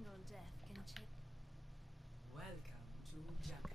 single death can. Welcome to Jakada.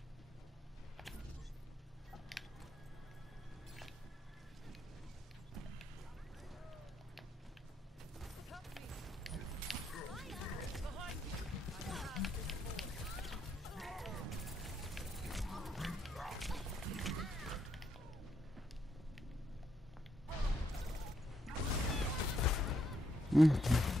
Show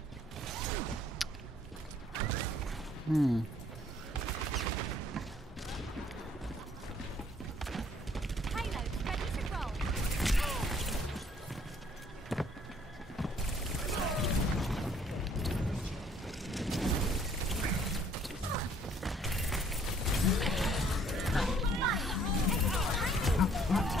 Mm-hmm.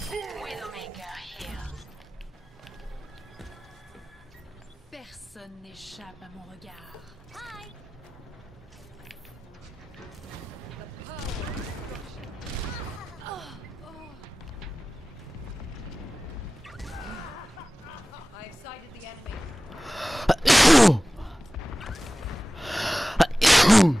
moon.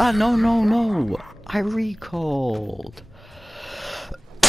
Ah, no, no, no. I recalled.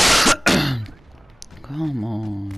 Come on.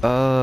Uh.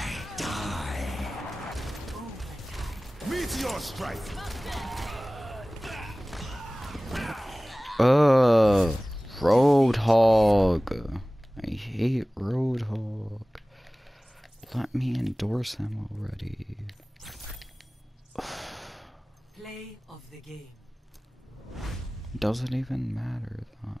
Doesn't even matter though.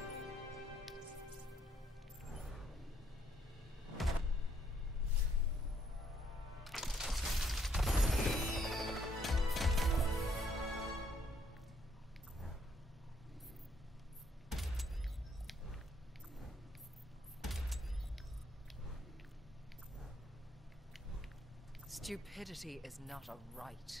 Stupidity is not a right.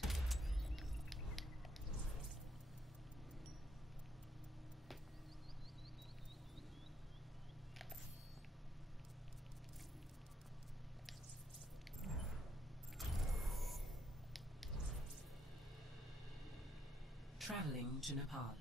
Traveling to Nepal.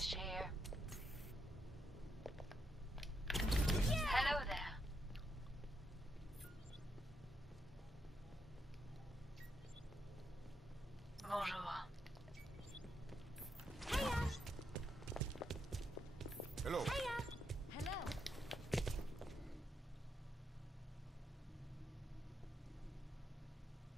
Here. Hello there. Bonjour. Hello.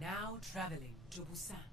Now traveling to Busan.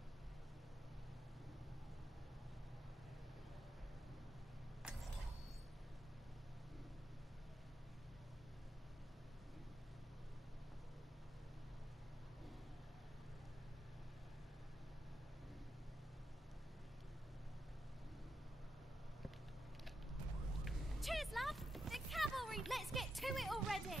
to it already!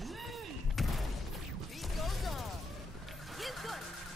Mm. Beat goes on! You good!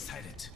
silent.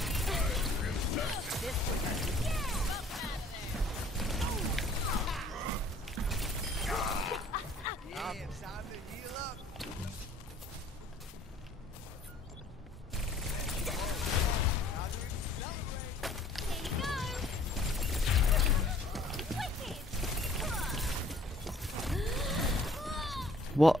What?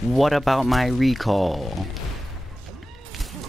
what about my recall?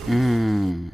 Mmm.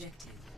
Objective.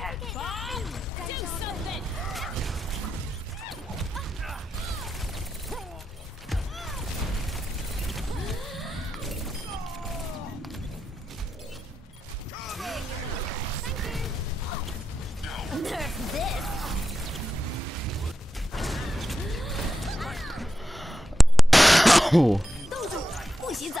哦，动手不许走。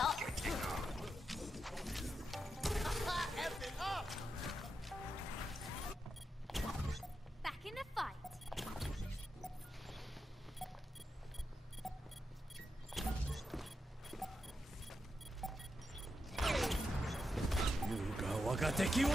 敵を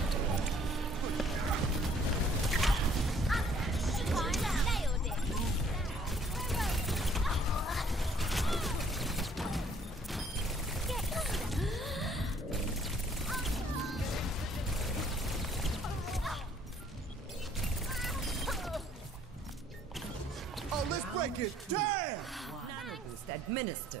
it damn! Nice. administered.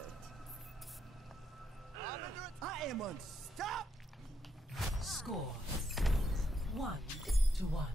I am unstoppable. Score one to one.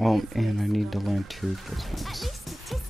Oh, and I need to land two prisms.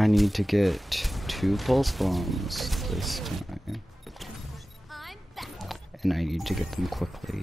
I need to get two pulse bombs this time. And I need to get them quickly.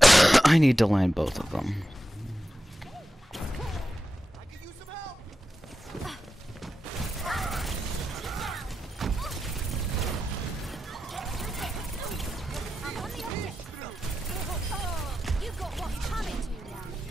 I need to land both of them.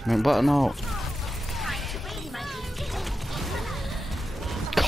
Man, but no.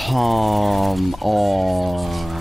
Come on.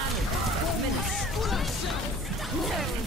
Damage. Minutes. No.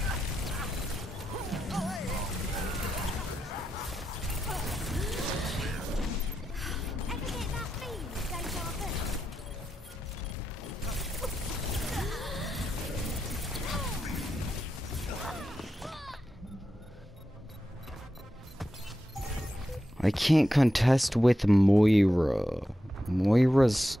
can't contest with Moira. Moira's...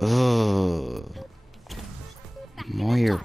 Ugh. Moira...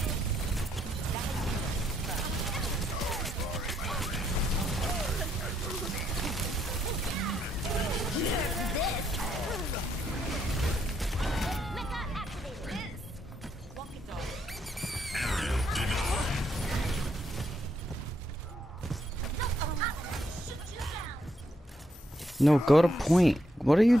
No, go to point. What are you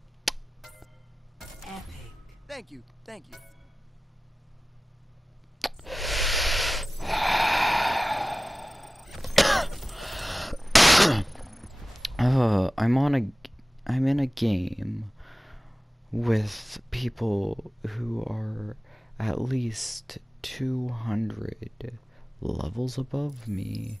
levels above me,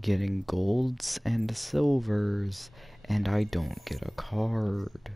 getting golds and silvers, and I don't get a card.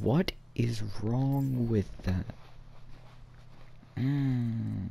What is wrong with that? Hmm.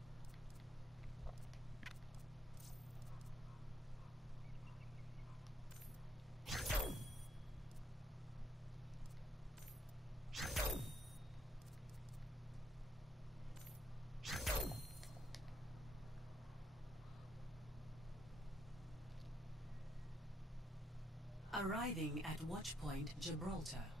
Arriving at Watchpoint Gibraltar.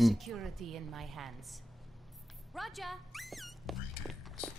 Mm-hmm. security in my hands. Roger! Greetings.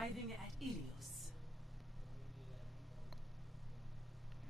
arriving at Ilios.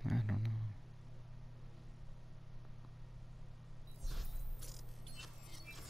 I don't know.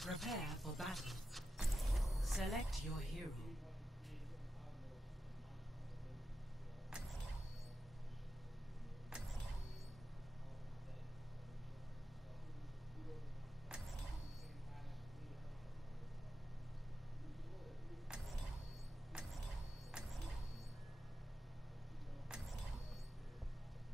Prepare for battle. Select your hero.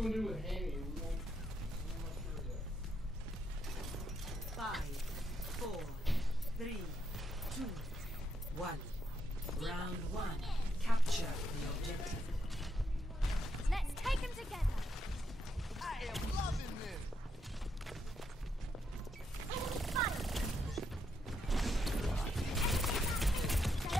what we're gonna do with hand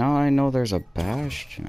Now I know there's a bastion.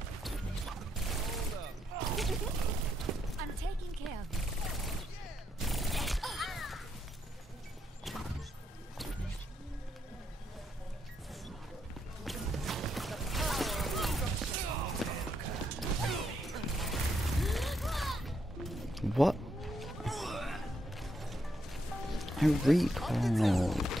I recall.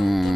Mm.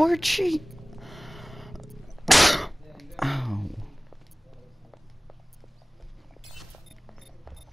worksheet. oh.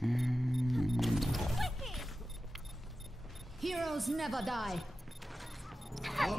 Mm. Heroes never die.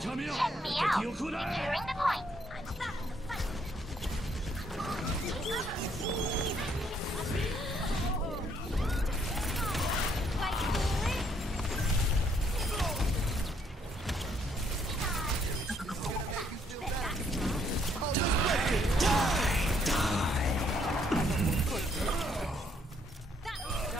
Check me out.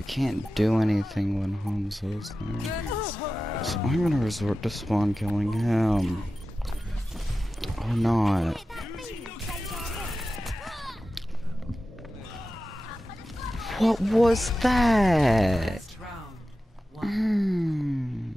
I can't do anything when Holmes is there. So I'm gonna resort to spawn killing him. Or not. What was that? Hmm.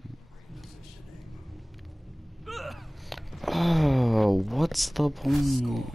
Oh, what's the point?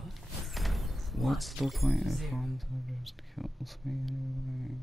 What's the point if Hanzo just kills me anyway?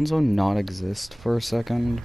Hanzo not exist for a second?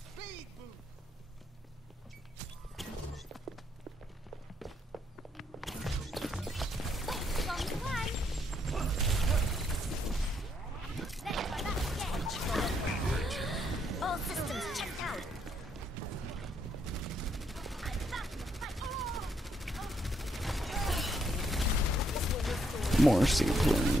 Mercy, please.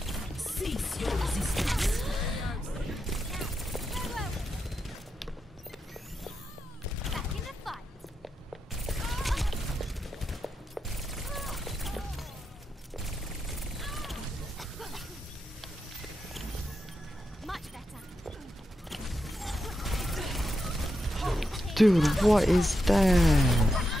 Dude, what is that?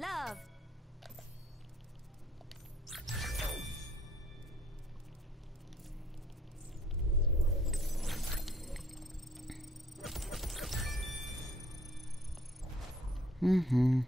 Love. Mm-hmm.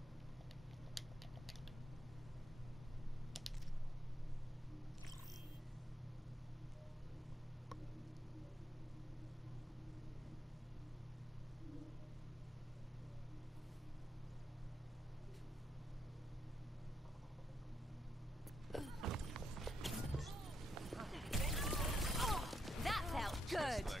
That felt good.